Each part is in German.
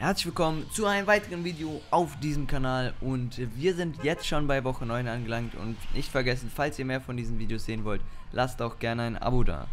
Herzlich willkommen zu einem weiteren Video auf diesem Kanal und wir sind jetzt schon bei Woche 9 angelangt und nicht vergessen, falls ihr mehr von diesen Videos sehen wollt, lasst auch gerne ein Abo da.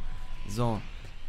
So,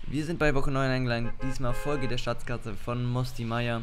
wir sind bei Woche 9 angelangt, diesmal Folge der Schatzkarte von Mosti Meier.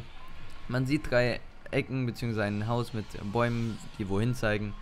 Man sieht drei Ecken bzw. ein Haus mit Bäumen, die wohin zeigen.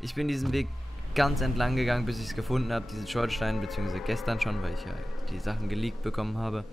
Ich bin diesen Weg ganz entlang gegangen, bis ich es gefunden habe, diesen Schornstein, beziehungsweise gestern schon, weil ich ja die Sachen geleakt bekommen habe.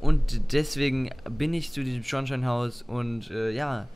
Und deswegen bin ich zu diesem Schornsteinhaus und äh, ja,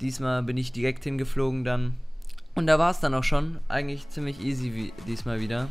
diesmal bin ich direkt hingeflogen dann. Und da war es dann auch schon. Eigentlich ziemlich easy wie diesmal wieder.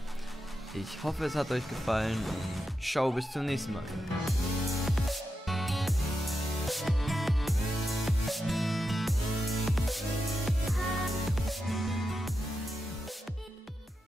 Ich hoffe, es hat euch gefallen ciao, bis zum nächsten Mal.